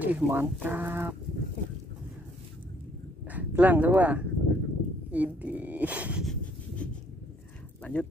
Ih, mantap. Telang coba. Ini. Lanjut.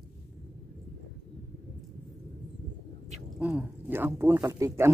Hmm, ya ampun petikan.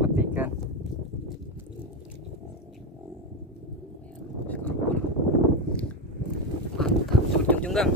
petikan. Mantap, ujung junggang.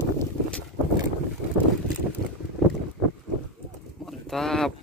Mantap.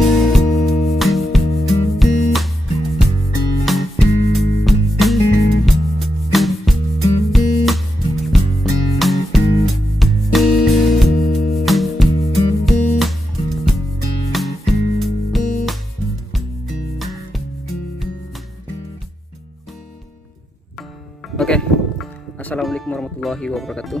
Assalamualaikum warahmatullahi wabarakatuh.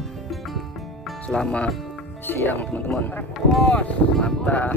Selamat siang teman-teman. Mantap.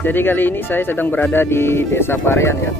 Jadi kali ini saya sedang berada di Desa Parean ya.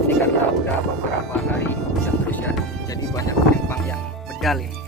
Ini karena udah beberapa hari hujan terus ya. Jadi banyak penumpang yang bedal ini.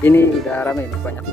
ini udah ramai nih banyak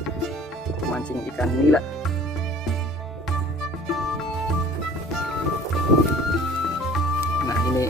mancing ikan nila. Nah ini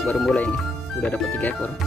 baru mulai nih, udah dapat tiga ekor.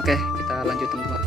Oke, kita lanjut teman-teman.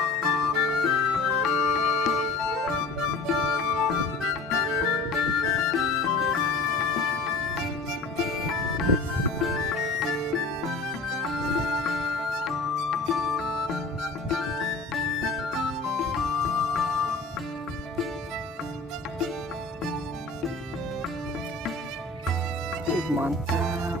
Mantap.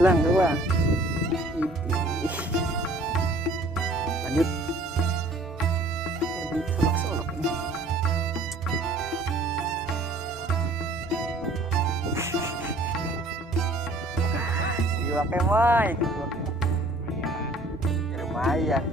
Lang coba. Lanjut. Gila kemai. Lumayan.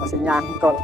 Masih nyangkol.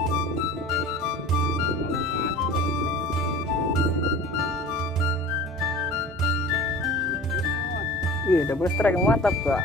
Iya, double strike mantap kak.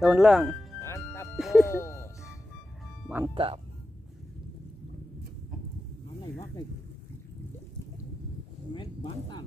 Daun lang, Mantap, bos. mantap. Mana ya, Pak? Main bantal.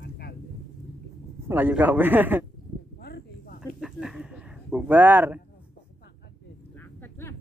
Bantal. Laju kawe. Bubar. Langkat lah.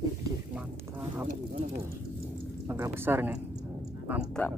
Ih, mantap. Agak besar nih. Mantap.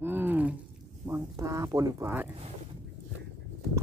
Hmm, mantap poli pak.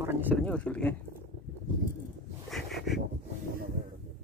Orang nyusul nyusul ya.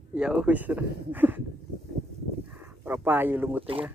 ya wis. Ora payu lumutnya ya.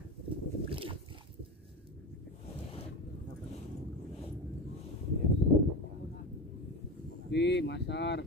Masar.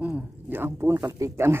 hmm, ya ampun ketikan.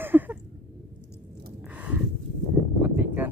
Ketikan.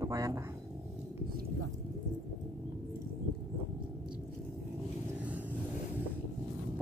Lumayan lah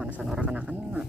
panasan orang kena kena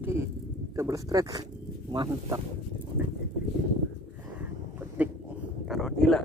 di double strike mantap. Petik. Taruh gila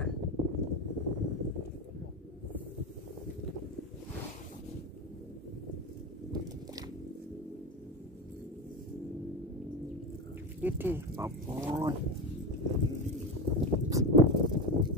ini papon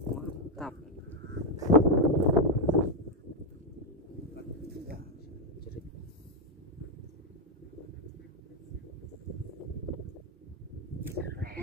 mantap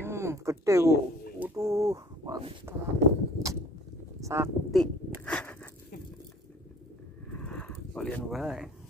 hmm gede bu. Waduh mantap. Sakti. Kalian baik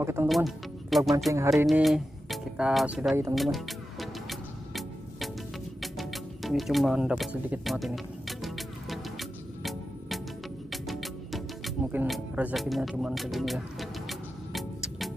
Oke teman-teman, vlog mancing hari ini kita sudahi teman-teman. Ini cuma dapat sedikit banget ini. Mungkin rezekinya cuma segini ya.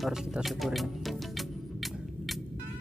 Harus kita syukurin.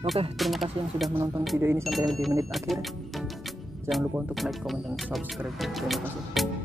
Oke, terima kasih yang sudah menonton video ini sampai di menit akhir. Jangan lupa untuk like, comment, dan subscribe. Terima kasih.